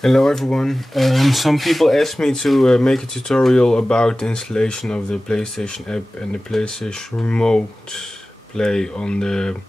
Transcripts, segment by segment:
Hello everyone. Um, some people asked me to uh, make a tutorial about the installation of the PlayStation app and the PlayStation Remote Play on the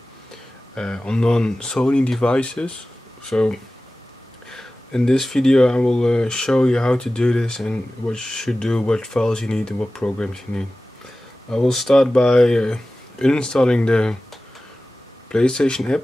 uh, on non-Sony devices. So in this video I will uh, show you how to do this and what you should do, what files you need and what programs you need. I will start by uh, uninstalling the PlayStation app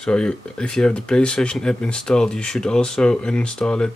so you, if you have the PlayStation app installed, you should also uninstall it.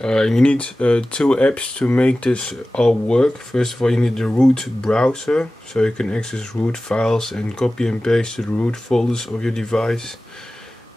Uh, you need uh, two apps to make this all work. First of all, you need the root browser, so you can access root files and copy and paste to the root folders of your device.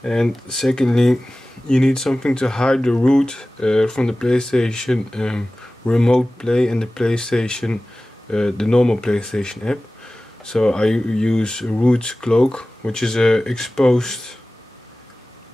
And secondly, you need something to hide the root uh, from the PlayStation um, Remote Play and the PlayStation, uh, the normal PlayStation app. So I use RootCloak, which is a Xposed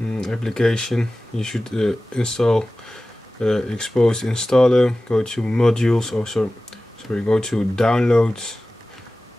mm, application. You should uh, install uh, Xposed installer. Go to modules, or so, sorry, go to downloads,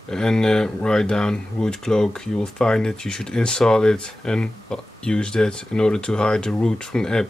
and uh, write down RootCloak. You will find it. You should install it and uh, use that in order to hide the root from the app.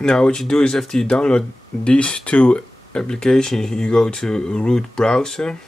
Now, what you do is after you download these two applications, you go to root browser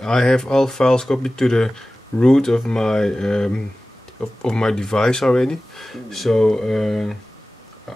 I have all files copied to the root of my um, of, of, my device already. Mm. So uh,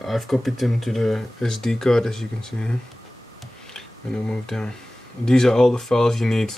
I've copied them to the SD card as you can see here. And I'll move down. These are all the files you need.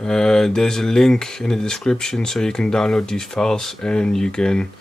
Uh, there's a link in the description so you can download these files and you can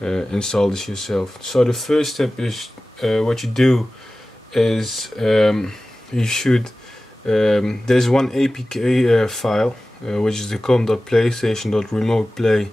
uh, install this yourself. So the first step is uh, what you do is um, you should um, there's one APK uh, file, uh, which is the com.playstation.remoteplay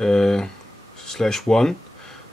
uh, slash one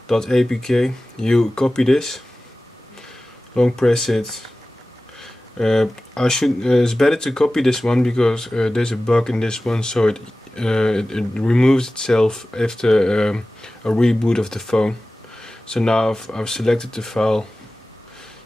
dot apk. You copy this, long press it. Uh, I should. Uh, it's better to copy this one because uh, there's a bug in this one, so it it, it, removes itself after um, a reboot of the phone. So now I've, I've selected the file.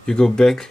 You go back uh,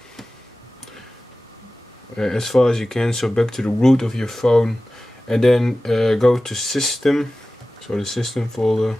as far as you can so back to the root of your phone and then uh, go to system. So the system folder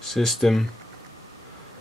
system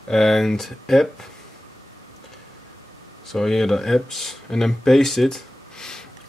and app. So here the apps and then paste it.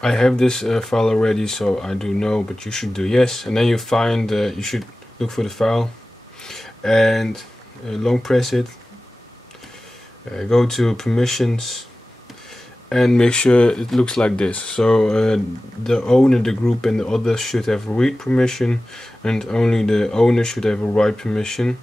I have this uh, file already so I do know but you should do yes. And then you find uh, you should look for the file and uh, long press it. Uh, go to permissions and make sure it looks like this. So uh, the owner, the group and the others should have read permission and only the owner should have a write permission.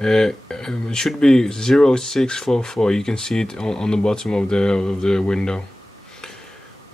Uh, um, it should be 0644, you can see it on, on the bottom of the, of the window.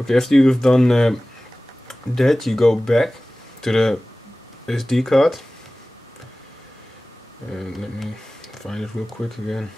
Okay, after you've done uh, that you go back to the SD card. And let me find it real quick again.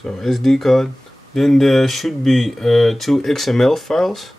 So SD card. Then there should be uh, two XML files.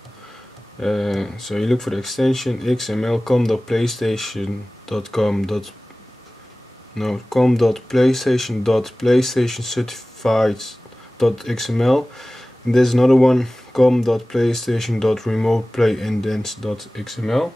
Uh, so you look for the extension xml com.playstation.com no com.playstation.playstation certified.xml and there's another one com.playstation.remoteplay.indents.xml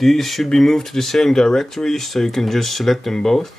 these should be moved to the same directory so you can just select them both.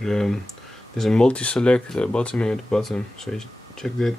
Um, there's a multi-select uh, bottom here at the bottom. So you check that.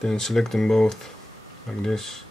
Then select them both like this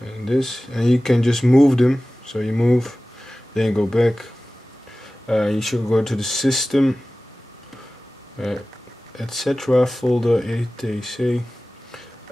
and this. And you can just move them. So you move then go back. Uh, you should go to the system uh, etc folder etc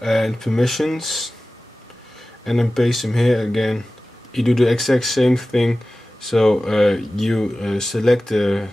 and permissions. And then paste them here again. You do the exact same thing. So uh, you uh, select the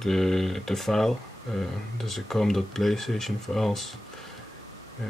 the, the file. Uh, there's a com.playstation files. Uh,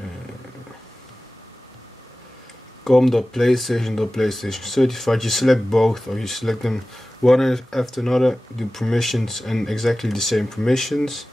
com.playstation.playstation certified. You select both, or you select them one after another. Do permissions and exactly the same permissions.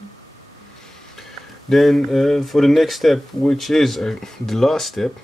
Then uh, for the next step, which is uh, the last step,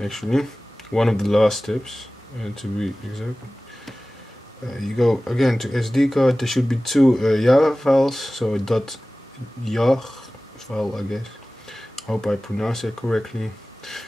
actually, one of the last steps, uh, to be exact you go again to SD card. There should be two uh, Java files so dot .jar file I guess. Hope I pronounce it correctly.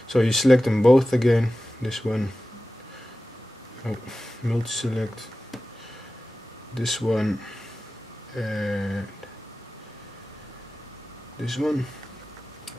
So you select them both again. This one oh, multi-select. This one and this one.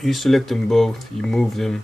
You select them both you move them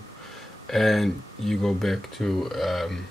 and you go back to um,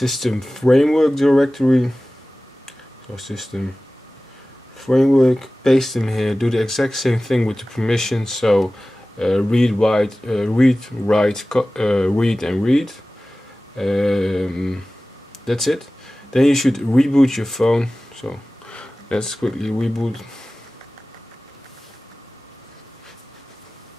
system framework directory. So system framework paste them here do the exact same thing with the permissions so uh, read write uh, read write uh, read and read. Um, that's it. Then you should reboot your phone. So let's quickly reboot.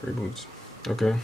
Reboot okay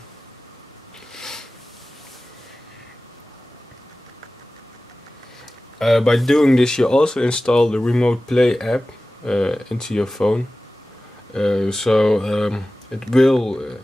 uh, by doing this you also install the remote play app uh, into your phone. Uh, so um, it will uh,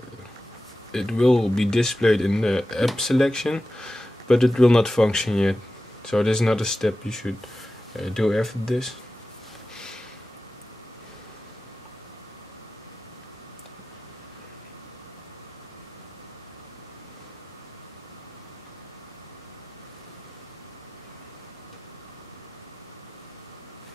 it will be displayed in the app selection but it will not function yet. So there's another step you should uh, do after this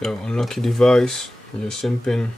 Your device, your SIM pin,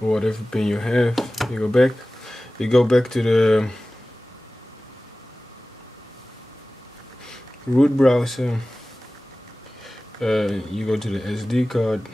or whatever pin you have. You go back. You go back to the root browser. Uh, you go to the SD card.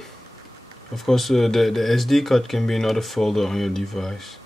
Of course, uh, the the SD card can be another folder on your device.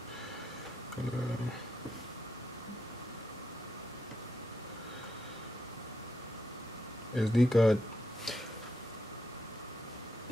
Uh, SD card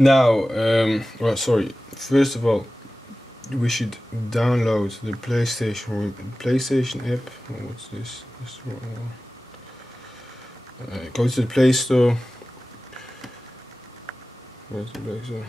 now, um, well, sorry. First of all, we should download the PlayStation PlayStation app. What's this? this uh, go to the Play Store. Where's the Play Store?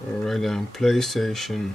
write down PlayStation.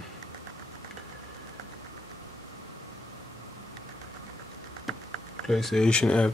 PlayStation app.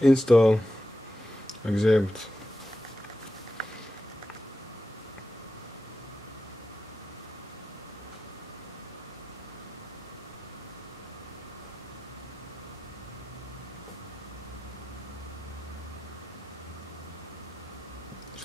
Install accept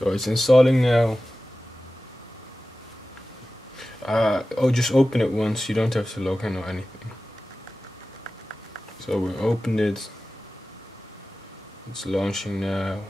so it's installing now. Uh, oh just open it once. You don't have to log in or anything. So we opened it it's launching now.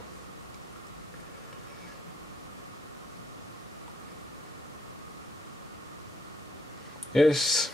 Yes.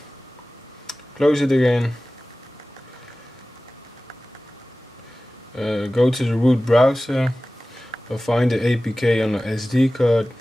Close it again. Uh, go to the root browser or find the APK on the SD card.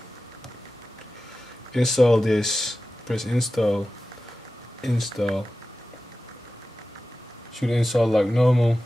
Install this. Press install. Install. Should install like normal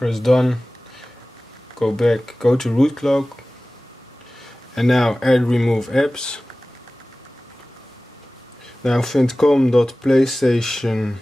press done go back go to RootCloak and now add remove apps. Now ventcom.playstation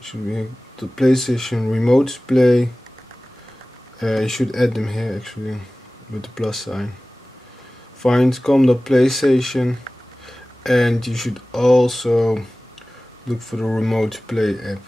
should be the PlayStation remote play. Uh, you should add them here actually with the plus sign. Find com.playstation and you should also look for the remote play app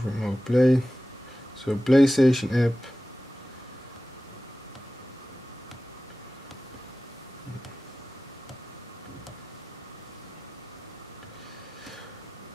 remote play. So PlayStation app.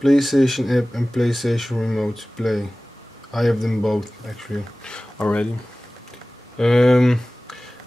PlayStation app and PlayStation remote play. I have them both actually. Already? Um,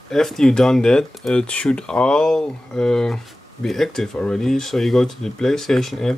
after you done that it should all uh, be active already. So you go to the PlayStation app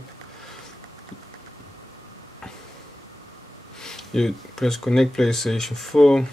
you press connect PlayStation 4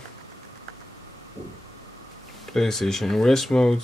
PlayStation rest mode.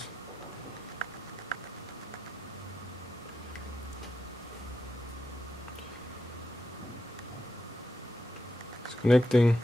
It's connecting.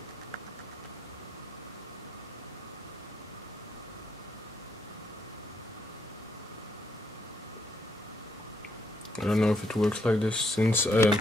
I don't know if it works like this since uh,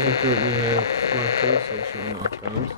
have my PlayStation on.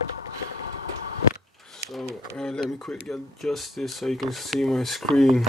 So uh, let me quickly adjust this so you can see my screen.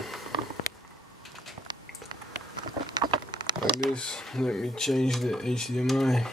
Like this. Let me change the HDMI.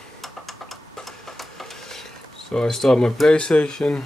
So I start my PlayStation.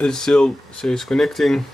It still says connecting.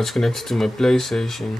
It's connected to my PlayStation.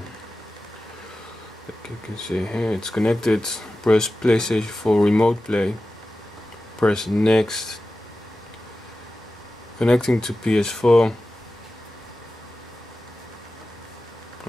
Like you can see here, it's connected. Press PlayStation for remote play. Press next. Connecting to PS4.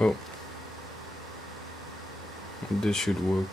Oh. This should work.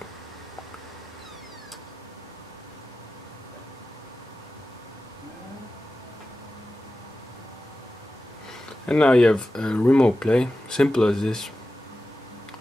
And now you have uh, remote play, simple as this.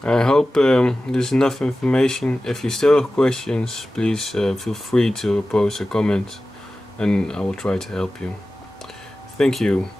I hope um, there's enough information. If you still have questions, please uh, feel free to post a comment and I will try to help you. Thank you.